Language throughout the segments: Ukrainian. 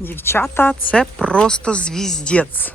Дівчата, це просто звіздець.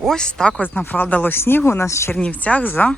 Ось так ось нападало снігу у нас в Чернівцях за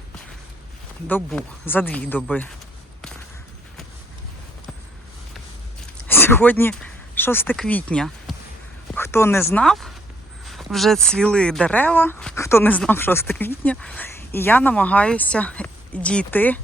добу, за дві доби. Сьогодні 6 квітня. Хто не знав, вже цвіли дерева, хто не знав 6 квітня. І я намагаюся дійти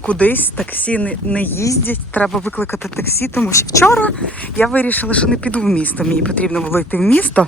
кудись. Таксі не, не їздять. Треба викликати таксі, тому що вчора я вирішила, що не піду в місто. Мені потрібно було йти в місто.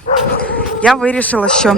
Я вирішила, що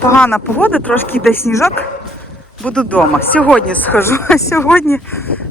погана погода, трошки йде сніжок. Буду вдома. Сьогодні схожу, а сьогодні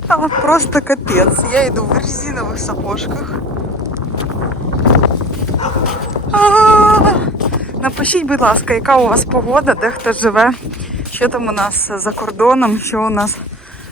а, просто капець. Я йду в резинових сапожках. Напишіть, будь ласка, яка у вас погода, де хто живе, що там у нас за кордоном, що у нас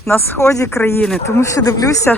на сході країни. Тому що дивлюся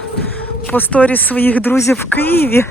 по сторі своїх друзів в Києві.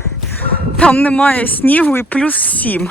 Там немає снігу і плюс 7.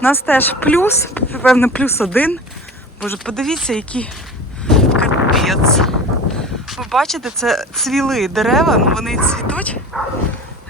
У нас теж плюс, певно, плюс один. Боже, подивіться, який капець. Ви бачите, це цвіли дерева, ну вони цвітуть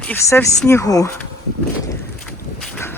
і все в снігу.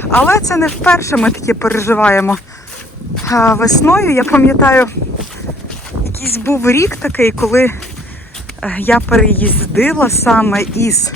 Але це не вперше ми таке переживаємо весною. Я пам'ятаю, якийсь був рік такий, коли я переїздила саме із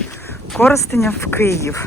Коростеня в Київ.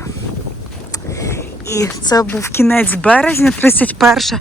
І це був кінець березня, 31,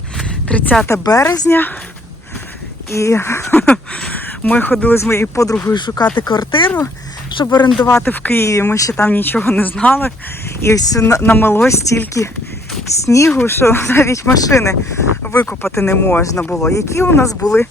30 березня. І ми ходили з моєю подругою шукати квартиру, щоб орендувати в Києві. Ми ще там нічого не знали. І ось на- намело стільки снігу, що навіть машини викопати не можна було. Які у нас були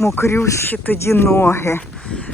мокрющі тоді ноги.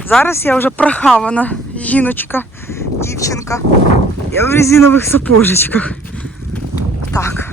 Зараз я вже прохавана жіночка, дівчинка. Я в резинових сапожечках. Так,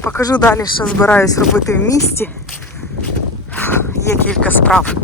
покажу далі, що збираюсь робити в місті. Є кілька справ.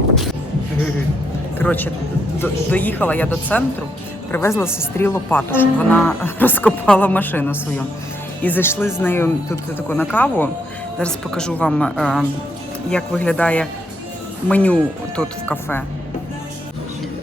Коротше, до- доїхала я до центру, привезла сестрі лопату, щоб вона розкопала машину свою. І зайшли з нею тут таку на каву. Зараз покажу вам, е, як виглядає меню тут в кафе.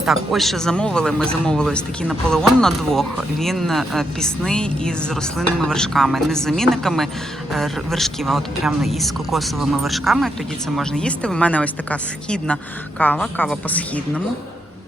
Так, ось що замовили. Ми замовили ось такий Наполеон на двох. Він е, пісний із рослинними вершками, не з замінниками е, вершків, а от прямо із кокосовими вершками. Тоді це можна їсти. У мене ось така східна кава, кава по східному.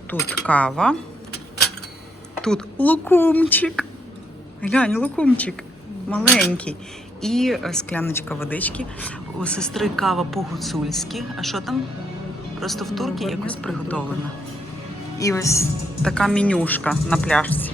Тут кава. Тут лукумчик. Глянь, лукумчик. Маленький. І е, скляночка водички. У сестри кава по-гуцульськи. А що там? Просто в турці якось приготовлено. І ось така менюшка на пляжці.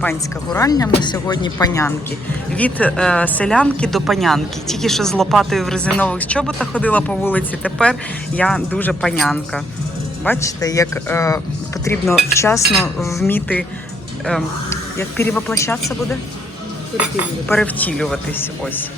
Панська гуральня, ми сьогодні панянки. Від е, селянки до панянки. Тільки що з лопатою в резинових чоботах ходила по вулиці. Тепер я дуже панянка. Бачите, як е, потрібно вчасно вміти, е, як перевоплощатися буде? Перевтілюватись. Ось.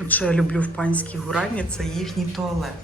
От що я люблю в панській гуральні, це їхній туалет.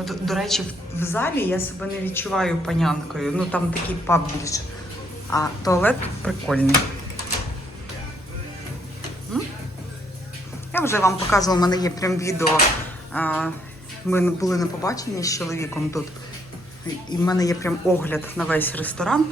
Ну, до, до речі, в, залі я себе не відчуваю панянкою. Ну там такий паб більше. А туалет прикольний. М? Я вже вам показувала, у мене є прям відео. Ми були на побаченні з чоловіком тут. І в мене є прям огляд на весь ресторан.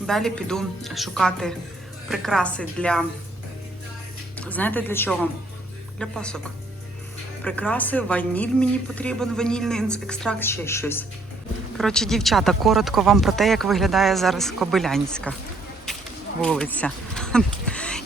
Далі піду шукати прикраси для. Знаєте для чого? Для пасок. Прикраси, ваніль мені потрібен, ванільний екстракт, ще щось. Коротше, дівчата, коротко вам про те, як виглядає зараз Кобилянська вулиця.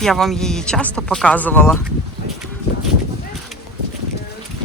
Я вам її часто показувала.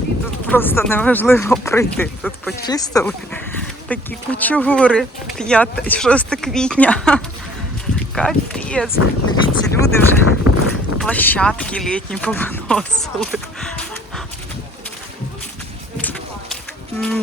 Тут просто неважливо пройти. Тут почистили такі кучугури 5-6 квітня. Капець. Дивіться, площадки літні повиносили.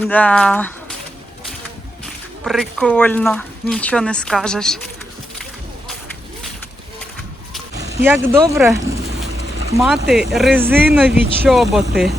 Да. Прикольно, нічого не скажеш. Як добре мати резинові чоботи.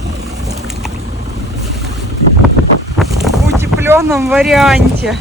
В утепленому варіанті.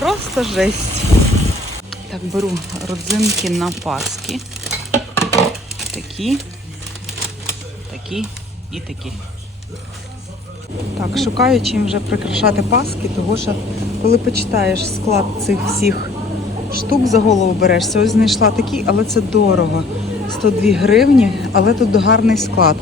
Просто жесть. Так, беру родзинки на паски. Такі, такі і такі. Так, шукаю чим вже прикрашати паски, тому що коли почитаєш склад цих всіх штук за голову берешся, ось знайшла такі, але це дорого. 102 гривні, але тут гарний склад.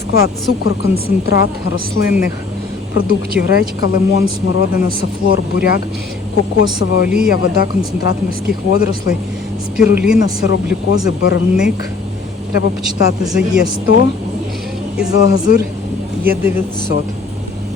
Склад цукор, концентрат рослинних продуктів, редька, лимон, смородина, сафлор, буряк, кокосова олія, вода, концентрат морських водорослей, спіруліна, сироп глюкози, барвник. Треба почитати за Є100 і за лагазур Є900.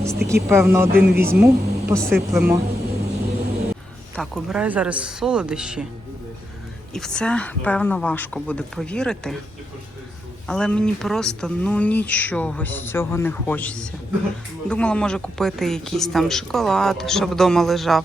Ось такий, певно, один візьму, посиплемо. Так, обираю зараз солодощі. І в це, певно, важко буде повірити. Але мені просто ну нічого з цього не хочеться. Думала, може купити якийсь там шоколад, щоб вдома лежав.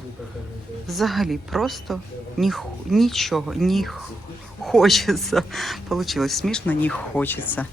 Взагалі, просто ні, нічого, ні хочеться. Получилось смішно, ні хочеться.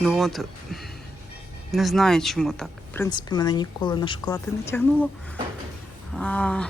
Ну от, не знаю, чому так. В принципі, мене ніколи на шоколад не тягнуло. А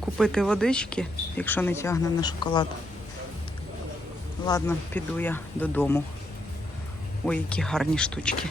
купити водички, якщо не тягне на шоколад. Ладно, піду я додому. Ой, які гарні штучки.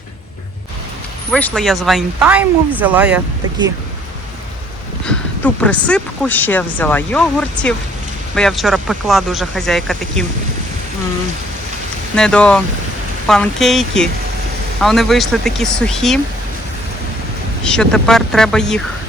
Вийшла я з вайнтайму, взяла я такі ту присипку, ще взяла йогуртів, бо я вчора пекла дуже хазяйка такі м, не до панкейки, а вони вийшли такі сухі, що тепер треба їх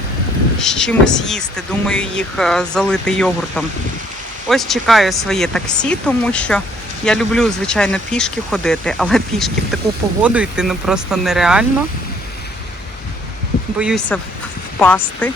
з чимось їсти. Думаю, їх е, залити йогуртом. Ось чекаю своє таксі, тому що я люблю, звичайно, пішки ходити, але пішки в таку погоду йти ну просто нереально. Боюся впасти.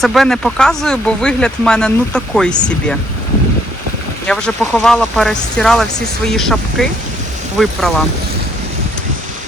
Себе не показую, бо вигляд в мене ну такий собі. Я вже поховала, перестирала всі свої шапки, випрала.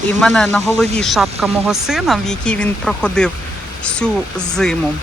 І в мене на голові шапка мого сина, в якій він проходив всю зиму.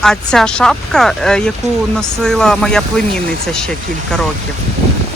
А ця шапка, е, яку носила моя племінниця ще кілька років.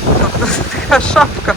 Тобто така шапка.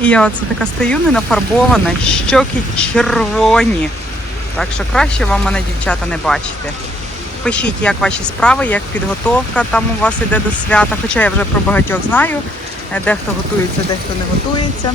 І я оце така стою не нафарбована, щоки червоні. Так що краще вам мене, дівчата, не бачити. Пишіть, як ваші справи, як підготовка там у вас іде до свята. Хоча я вже про багатьох знаю. Е, Дехто готується, дехто не готується.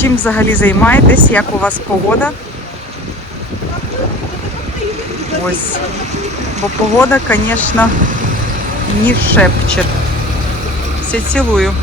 Чим взагалі займаєтесь, як у вас погода? Ось. Бо погода, звісно, не шепче. Все цілую.